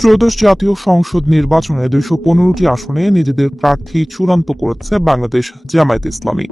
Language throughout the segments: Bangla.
ত্রয়োদশ জাতীয় সংসদ নির্বাচনে দুইশো পনেরোটি আসনে নিজেদের প্রার্থী চূড়ান্ত করেছে বাংলাদেশ জামায়াত ইসলামী।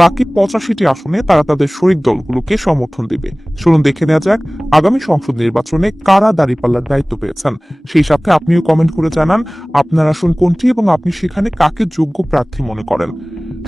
বাকি পঁচাশিটি আসনে তারা তাদের শরিক দলগুলোকে সমর্থন দিবে। চলুন দেখে নেওয়া যাক আগামী সংসদ নির্বাচনে কারা দাঁড়িপাল্লার দায়িত্ব পেয়েছেন। সেই সাথে আপনিও কমেন্ট করে জানান আপনার আসন কোনটি এবং আপনি সেখানে কাকে যোগ্য প্রার্থী মনে করেন।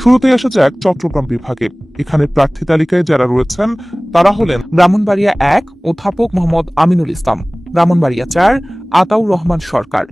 শুরুতে আসা যাক চট্টগ্রাম বিভাগে। এখানে প্রার্থী তালিকায় যারা রয়েছেন, তারা হলেন ব্রাহ্মণবাড়িয়া এক অধ্যাপক মোহাম্মদ আমিনুল ইসলাম। ব্রাহ্মণবাড়িয়া চার, আতাউর রহমান সরকার।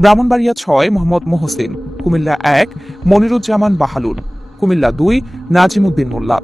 ব্রাহ্মণবাড়িয়া ছয়, মোহাম্মদ মোহসিন। কুমিল্লা এক, মনিরুজ্জামান বাহালুল কুমিল্লা দুই, নাজিমুদ্দিন মোল্লা।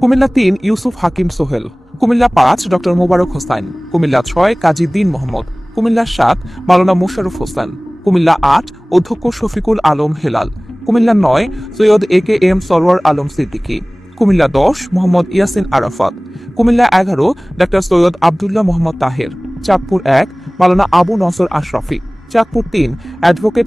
কুমিল্লা তিন, ইউসুফ হাকিম সোহেল। কুমিল্লা পাঁচ, ডক্টর মোবারক হোসাইন কুমিল্লা ছয়, কাজী দিন মোহাম্মদ। কুমিল্লা সাত, মাওলানা মোশাররফ হোসেন। কুমিল্লা আট, অধ্যক্ষ শফিকুল আলম হেলাল। কুমিল্লা নয়, Syed A K M Sarwar Alam Siddiqui. Cumilla দশ, মোহাম্মদ ইয়াসিন আরাফাত। কুমিল্লা এগারো, ডাক্তার সৈয়দ আবদুল্লাহ মোহাম্মদ তাহের। চাঁদপুর এক, মালানা আবু নসর আশরাফি। চাঁদপুর তিন, অ্যাডভোকেট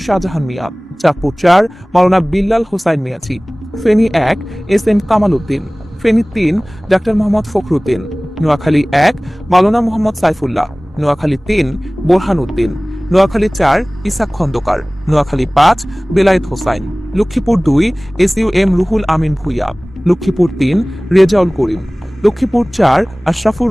শাহজাহান মিয়া। চাঁদপুর চার মাওলানা বিল্লাল হোসাইন মিয়াজি। ফেনী এক, এস এম কামাল উদ্দিন। ফেনী তিন, ডাক্তার মোহাম্মদ ফখরুদ্দিন। নোয়াখালী এক, মালানা মোহাম্মদ সাইফুল্লাহ। নোয়াখালী তিন, বোরহান উদ্দিন। নোয়াখালী চার, ইসাক খন্দকার। নোয়াখালী পাঁচ, বেলায়েত হোসাইন। লক্ষ্মীপুর দুই, S U M Ruhul Amin Bhuiyan. Lakshmipur তিন, রেজাউল করিম। লক্ষ্মীপুর চার, আশরাফুর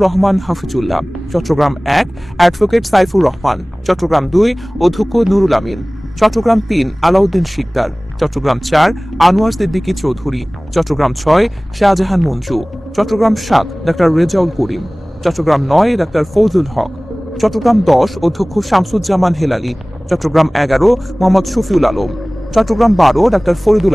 রহমান, হাফিজুল্লাহ। চট্টগ্রাম এক, অ্যাডভোকেট সাইফুর রহমান। চট্টগ্রাম দুই, অধ্যক্ষ নুরুল আমিন। চট্টগ্রাম তিন, আলাউদ্দিন শিকদার। চট্টগ্রাম চার, আনোয়ার সিদ্দিকী চৌধুরী। চট্টগ্রাম ছয়, শাহজাহান মঞ্জু। চট্টগ্রাম সাত, ডাক্তার রেজাউল করিম। চট্টগ্রাম নয়, ডাক্তার ফৌজুল হক। চট্টগ্রাম দশ, অধ্যক্ষ শামসুজ্জামান হেলালি। চট্টগ্রাম এগারো, মোহাম্মদ শফিউল আলম। চট্টগ্রাম বারো, ডাক্তার ফরিদুল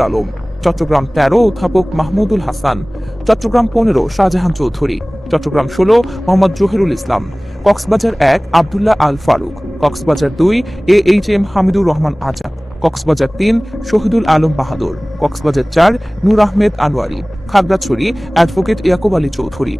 আলম। চট্টগ্রাম তেরো, অধ্যাপক মাহমুদুল হাসান। চট্টগ্রাম পনেরো, শাহজাহান চৌধুরী। চট্টগ্রাম ষোলো, মোহাম্মদ জহিরুল ইসলাম। কক্সবাজার এক, আবদুল্লাহ আল ফারুক। কক্সবাজার দুই A H M Hamidur Rahman Azad. Cox's Bazar তিন, শহীদুল আলম বাহাদুর। কক্সবাজার চার, নূর আহমেদ আনোয়ারি। খাগড়াছড়ি, অ্যাডভোকেট ইয়াকুব আলী চৌধুরী।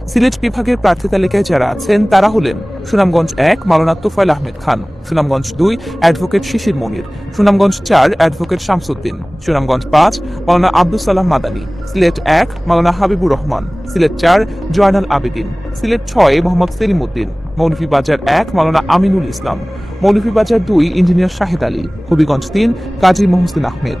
সিলেট বিভাগের প্রার্থী তালিকায় যারা আছেন তারা হলেন সুনামগঞ্জ এক, মাওলানা তোফাইল আহমেদ খান, সুনামগঞ্জ দুই, অ্যাডভোকেট শিশির মনির, সুনামগঞ্জ চার, অ্যাডভোকেট শামসুদ্দিন, সুনামগঞ্জ পাঁচ, মাওলানা আব্দুল সালাম মাদানী, সিলেট এক, মাওলানা হাবিবুর রহমান, সিলেট চার, জয়নাল আবেদিন, সিলেট ছয়, মোহাম্মদ সেলিম উদ্দিন মৌলভীবাজার এক, মাওলানা আমিনুল ইসলাম, মৌলভীবাজার দুই, ইঞ্জিনিয়ার শাহেদ আলী, হবিগঞ্জ তিন, কাজী মহসিন আহমেদ।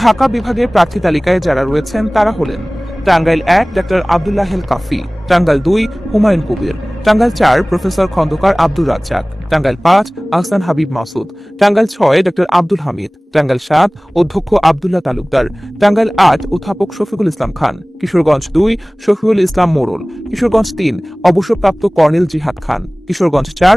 ঢাকা বিভাগের প্রার্থী তালিকায় যারা রয়েছেন তারা হলেন টাঙ্গাইল এক, ডাক্তার আবদুল্লাহ হেল কাফি টাঙ্গাইল দুই, হুমায়ুন কবির। টাঙ্গাইল চার, প্রফেসর খন্দকার আব্দুর রাজ্জাক। টাঙ্গাইল পাঁচ, আহসান হাবিব মাসুদ। টাঙ্গাইল ছয় ডক্টর আব্দুল হামিদ। টাঙ্গাইল সাত, অধ্যক্ষ আবদুল্লাহ তালুকদার। টাঙ্গাইল আট, অধ্যাপক শফিকুল ইসলাম খান। কিশোরগঞ্জ দুই, শফিউল ইসলাম মোরল কিশোরগঞ্জ তিন, অবসরপ্রাপ্ত কর্নেল জিহাদ খান। কিশোরগঞ্জ চার,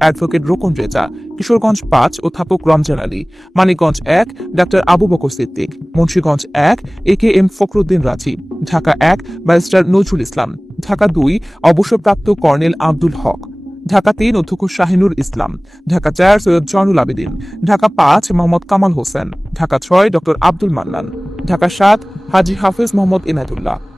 অ্যাডভোকেট রোকন রেজা, কিশোরগঞ্জ পাঁচ, অধ্যাপক রমজান আলী, মানিকগঞ্জ এক, ডাক্তার আবু বকর সিদ্দিক, মুন্সীগঞ্জ এক, A K M Fakhruddin Rajib Dhaka এক, ব্যারিস্টার নজরুল ইসলাম, ঢাকা দুই, অবসরপ্রাপ্ত কর্নেল আব্দুল হক, ঢাকা তিন, অধ্যক্ষ শাহিনুর ইসলাম, ঢাকা চার, সৈয়দ জয়নুল আবেদিন, ঢাকা পাঁচ, মোহাম্মদ কামাল হোসেন, ঢাকা ছয়, ডক্টর আব্দুল মান্নান, ঢাকা সাত, হাজি হাফিজ মোহাম্মদ ইনায়তুল্লাহ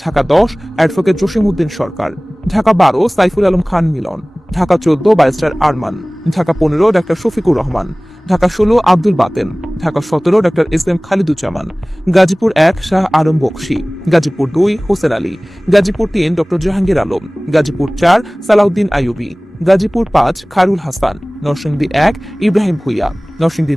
ঢাকা দশ, অ্যাডভোকেট জসিমউদ্দিন সরকার। ঢাকা বারো, সাইফুল আলম খান মিলন। ঢাকা চোদ্দ, ব্যারিস্টার আরমান। ঢাকা পনেরো, ডাক্তার শফিকুর রহমান। ঢাকা ষোলো, আব্দুল বাতেন। ঢাকা সতেরো, ডাক্তার এস এম খালিদুজ্জামান। গাজীপুর এক, শাহ আলম বকশি গাজীপুর দুই, হোসেন আলী। গাজীপুর তিন, ডক্টর জাহাঙ্গীর আলম। গাজীপুর চার, সালাউদ্দিন আইয়ুবী। গাজীপুর পাঁচ, খারুল হাসান। নরসিংদী এক, ইব্রাহিম ভুইয়া। নরসিংদী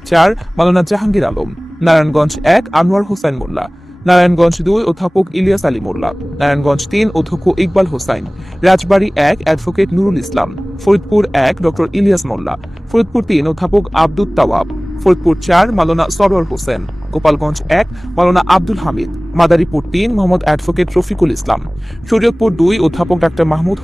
চার মালানা জাহাঙ্গীর আলম। নারায়ণগঞ্জ এক, আনোয়ার হোসেন মোল্লা। নারায়ণগঞ্জ দুই অধ্যাপক ইলিয়াস আলী মোল্লা, নারায়ণগঞ্জ তিন অধ্যক্ষ ইকবাল হোসাইন, রাজবাড়ী এক অ্যাডভোকেট নুরুল ইসলাম, ফরিদপুর এক ডক্টর ইলিয়াস মোল্লা, ফরিদপুর তিন অধ্যাপক আব্দুল তাওয়াব, ফরিদপুর চার মালানা সরোয়ার হোসেন, গোপালগঞ্জ এক মালানা আব্দুল হামিদ, মাদারীপুর তিন মোহাম্মদ অ্যাডভোকেট রফিকুল ইসলাম, শরীয়তপুর দুই অধ্যাপক ডাক্তার মাহমুদ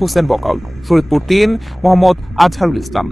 হোসেন বকাউল, ফরিদপুর তিন মোহাম্মদ আজহারুল ইসলাম।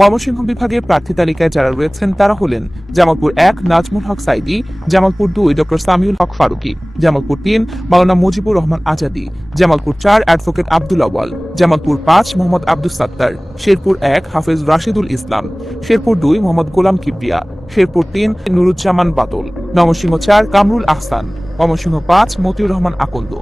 ময়মনসিংহ বিভাগের প্রার্থী তালিকায় যারা রয়েছেন, তারা হলেন জামালপুর এক নাজমুল হক সাইদি, জামালপুর দুই ডক্টর সামিউল হক ফারুকি, জামালপুর তিন মাওলানা মুজিবুর রহমান আজাদি, জামালপুর চার অ্যাডভোকেট আব্দুল আওয়াল জামালপুর পাঁচ মোহাম্মদ আব্দুল সাত্তার, শেরপুর এক হাফেজ রাশিদুল ইসলাম, শেরপুর দুই মোহাম্মদ গোলাম কিবরিয়া, শেরপুর তিন নুরুজ্জামান বাদল নমসিংহ চার কামরুল আহসান, ময়মনসিংহ পাঁচ মতিউর রহমান আকন্দ,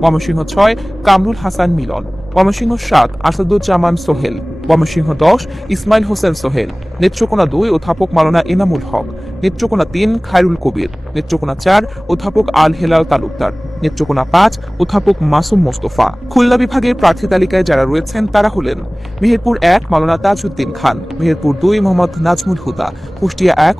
ময়মনসিংহ ছয় কামরুল হাসান মিলন, ময়মনসিংহ সাত আসাদুজ্জামান সোহেল ময়মনসিংহ দশ, ইসমাইল হোসেন সোহেল, নেত্রকোনা দুই, অধ্যাপক মালানা এনামুল হক, নেত্রকোনা তিন, খায়রুল কবির, নেত্রকোনা চার, অধ্যাপক আল হেলাল তালুকদার, নেত্রকোনা পাঁচ, অধ্যাপক মাসুম মোস্তফা। খুলনা বিভাগের প্রার্থী তালিকায় যারা রয়েছেন তারা হলেন মেহেরপুর এক মাওলানা তাজউদ্দিন খান, মেহেরপুর দুই মোহাম্মদ নাজমুল হুদা, কুষ্টিয়া এক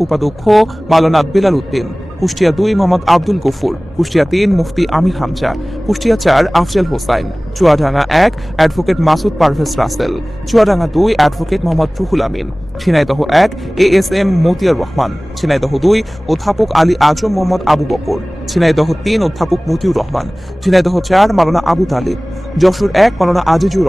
উপাধ্যক্ষ মাওলানা বেলাল উদ্দিন কুষ্টিয়া দুই মোহাম্মদ আব্দুল গফুর, কুষ্টিয়া তিন মুফতি আমির হামজা, কুষ্টিয়া চার আফজাল হোসাইন, চুয়াডাঙ্গা এক অ্যাডভোকেট মাসুদ পারভেজ রাসেল, চুয়াডাঙ্গা দুই অ্যাডভোকেট মোহাম্মদ রুহুল আমিন ঝিনাইদহ এক A S M Matiar Rahman Jhenaidah দুই অধ্যাপক আলী আজম মোহাম্মদ আবু বকর। ঝিনাইদহ তিন অধ্যাপক মতিউর রহমান, ঝিনাইদহ চার মালানা আবু তালিব, যশোর এক মালানা আজিজুর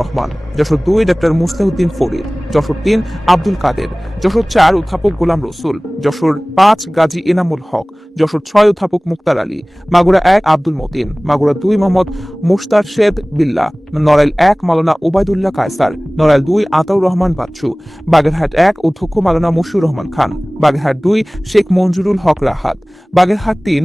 রহমান, যশোর দুই ডক্টর মুসলিউদ্দিন ফরিদ, যশোর তিন আব্দুল কাদের, যশোর চার অধ্যাপক গোলাম রসুল, যশোর পাঁচ গাজী এনামুল হক, যশোর ছয় অধ্যাপক মুক্তার আলী, মাগুরা এক আব্দুল মতিন, মাগুরা দুই মোহাম্মদ মুস্তার শেদ বিল্লা, নড়াইল এক মালানা ওবায়দুল্লাহ কায়সার, নড়াইল দুই আতাউর রহমান বাচ্চু, বাগেরহাট এক অধ্যক্ষ মালানা মশিউর রহমান খান, বাগেরহাট দুই শেখ মঞ্জুরুল হক রাহাত, বাগেরহাট তিন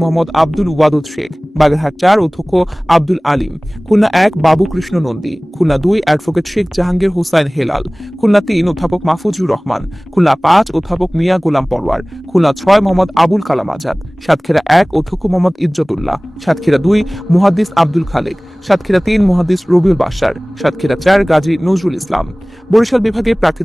মোহাম্মদ আব্দুল ওয়াদুদ শেখ। বাগেরহাট চার অধ্যক্ষ আব্দুল আলিম। খুলনা এক, বাবু কৃষ্ণ নন্দী। খুলনা দুই, অ্যাডভোকেট শেখ জাহাঙ্গীর হোসাইন হেলাল। খুলনা তিন, অধ্যাপক মাহফুজুর রহমান। খুলনা পাঁচ, অধ্যাপক মিয়া গোলাম পরওয়ার খুলনা ছয়, মোহাম্মদ আবুল কালাম আজাদ। সাতক্ষীরা এক, অধ্যক্ষ মোহাম্মদ ইজ্জতুল্লাহ। সাতক্ষীরা দুই, মুহাদ্দিস আব্দুল খালেক। সাতক্ষীরা তিন, মুহাদ্দিস রবিউল বাসার সাতক্ষীরা চার, গাজী নজরুল ইসলাম। বরিশাল বিভাগের প্রার্থী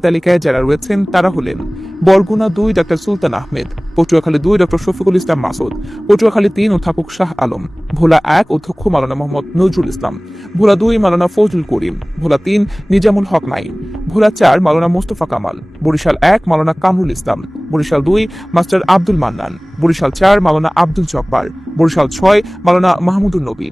তালিকায় যারা রয়েছেন, তারা হলেন বরগুনা দুই ডক্টর সুলতান আহমেদ। পটুয়াখালী দুই ডক্টর শফিকুল ইসলাম মাসুদ। পটুয়াখালী তিন, অধ্যাপক শাহ আলম। ভোলা এক অধ্যক্ষ মালানা মোহাম্মদ নজরুল ইসলাম, ভোলা দুই মালানা ফজলুল করিম, ভোলা তিন নিজামুল হক নাইম ভোলা চার মালানা মোস্তফা কামাল, বরিশাল এক মালানা কামরুল ইসলাম, বরিশাল দুই মাস্টার আব্দুল মান্নান, বরিশাল চার মালানা আব্দুল জব্বার, বরিশাল ছয় মালানা মাহমুদুল নবী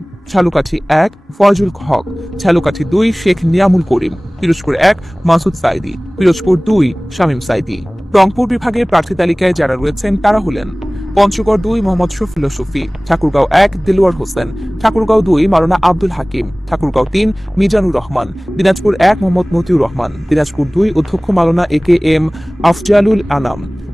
ছালুকাঠি এক ফয়জুল হক ছালুকাঠি দুই শেখ নিয়ামুল করিম, পিরোজপুর এক মাসুদ সাইদি, পিরোজপুর দুই শামীম সাইদি। রংপুর বিভাগের প্রার্থী তালিকায় যারা রয়েছেন তারা হলেন পঞ্চগড় দুই, মোহাম্মদ শফিল শফি। ঠাকুরগাঁও এক, দিলওয়ার হোসেন। ঠাকুরগাঁও দুই, মারোনা আব্দুল হাকিম। ঠাকুরগাঁও তিন, মিজানুর রহমান। দিনাজপুর এক, মোহাম্মদ মতিউর রহমান। দিনাজপুর দুই, অধ্যক্ষ Malna A K M Afzalul Anam.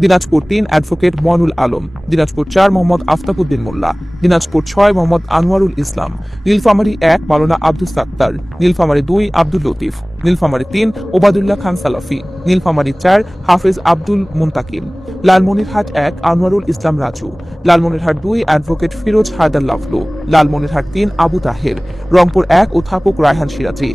Dinajpur তিন, অ্যাডভোকেট মনুল আলম। দিনাজপুর চার, মোহাম্মদ আফতাবুদ্দিন মোল্লা। দিনাজপুর ছয়, মোহাম্মদ আনোয়ারুল ইসলাম। নীলফামারী এক মালনা আব্দুল সাত্তার। নীলফামারী দুই, আব্দুল লতিফ। নীলফামারী তিন ওবাদুল্লাহ খান সালাফি। নীলফামারী চার, হাফিজ আব্দুল মুন্তাকিম। লালমনিরহাট এক, আনোয়ারুল ইসলাম রাজু। লালমনিরহাট দুই, অ্যাডভোকেট ফিরোজ হায়দার লাভলু। লালমনিরহাট তিন, আবু তাহের। রংপুর এক, অধ্যাপক রায়হান সিরাজি।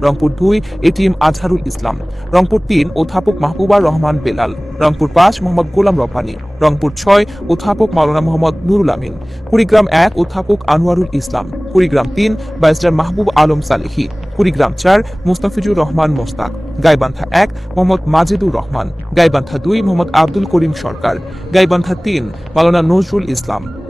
রংপুর দুই, এটিএম আজহারুল ইসলাম। রংপুর তিন, অধ্যাপক মাহবুবা রহমান বেলাল। রংপুর পাঁচ, মোহাম্মদ গোলাম রব্বানী। রংপুর ছয়, অধ্যাপক মাওলানা মোহাম্মদ নুরুল আমিন। কুড়িগ্রাম এক, অধ্যাপক আনোয়ারুল ইসলাম। কুড়িগ্রাম তিন, ব্যারিস্টার মাহবুব আলম সালেহি। কুড়িগ্রাম চার, মুস্তাফিজুর রহমান মোস্তাক। গাইবান্ধা এক, মোহাম্মদ মাজেদুর রহমান। গাইবান্ধা দুই, মোহাম্মদ আব্দুল করিম সরকার। গাইবান্ধা তিন, মাওলানা নজরুল ইসলাম।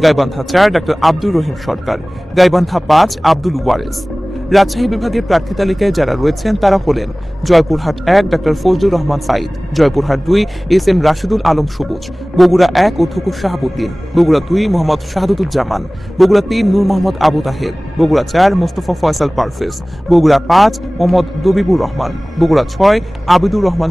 গাইবান্ধা চার ডক্টর আব্দুর রহিম সরকার। গাইবান্ধা পাঁচ, আব্দুল ওয়ারেস। রাজশাহী বিভাগের প্রার্থী তালিকায় যারা রয়েছেন, তারা হলেন জয়পুরহাট এক ডক্টর ফজলুর রহমান সাইদ। জয়পুরহাট দুই, এস এম রাশিদুল আলম সবুজ। বগুড়া এক, অধ্যক্ষ শাহাবুদ্দিন। বগুড়া দুই, মোহাম্মদ শাহাদুজ্জামান। বগুড়া তিন, নূর মোহাম্মদ আবু তাহের। বগুড়া চার, মোস্তফা ফয়সাল পারফেজ। বগুড়া পাঁচ, মোহাম্মদ দবিবুর রহমান। বগুড়া ছয়, আবিদুর রহমান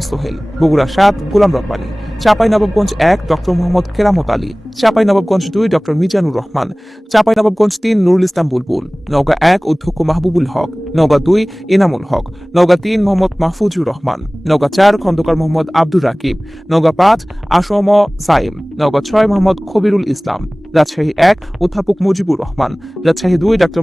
সোহেল। বগুড়া সাত, গোলাম রব্বানী। চাপাই নবাবগঞ্জ এক, ডক্টর মোহাম্মদ কেরামত আলী। চাপাই নবাবগঞ্জ দুই, ডক্টর মিজানুর রহমান। চাপাই নবাবগঞ্জ তিন, নুরুল ইসলাম বুলবুল। নওগাঁ এক, অধ্যক্ষ মাহবুবুল হক। নওগাঁ দুই, এনামুল হক। নওগাঁ তিন, মোহাম্মদ মাহফুজুর রহমান। নওগাঁ চার, খন্দকার মোহাম্মদ আব্দুর রাকিব। নওগাঁ পাঁচ, আসম সাইম নওগাঁ ছয়, মোহাম্মদ খবিরুল ইসলাম। রাজশাহী এক, অধ্যাপক মুজিবুর রহমান। রাজশাহী দুই, ডাক্তার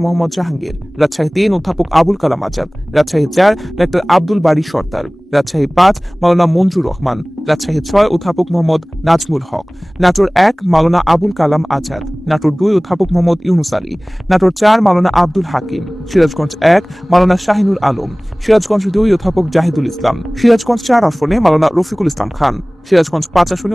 মোহাম্মদ জাহাঙ্গীর। রাজশাহী তিন, অধ্যাপক আবুল কালাম আজাদ। রাজশাহী চার, ডাক্তার আব্দুল বাড়ি সর্দার। রাজশাহী পাঁচ, মাওলানা মঞ্জুর রহমান। রাজশাহী ছয়, অধ্যাপক মোহাম্মদ নাজমুল হক। নাটোর এক, মাওলানা আবুল কালাম আজাদ। নাটোর দুই, অধ্যাপক মোহাম্মদ ইউনুস আলী। নাটোর চার, মাওলানা আব্দুল হাকিম। সিরাজগঞ্জ এক, মাওলানা শাহিনুল আলম। সিরাজগঞ্জ দুই, অধ্যাপক জাহিদুল ইসলাম। সিরাজগঞ্জ চার আসনে মাওলানা রফিকুল ইসলাম খান। সিরাজগঞ্জ পাঁচ আসনে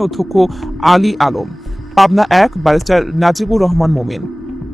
অধ্যক্ষ আলী আলম। পাবনা এক ব্যারিস্টার নাজিবুর রহমান মোমিন।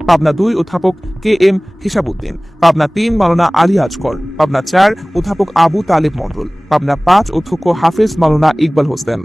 পাবনা দুই, অধ্যাপক কে এম হিসাবুদ্দিন পাবনা তিন, মাওলানা আলী আজকর। পাবনা চার, অধ্যাপক আবু তালিব মন্ডল পাবনা পাঁচ, অধ্যক্ষ হাফিজ মাওলানা ইকবাল হোসেন।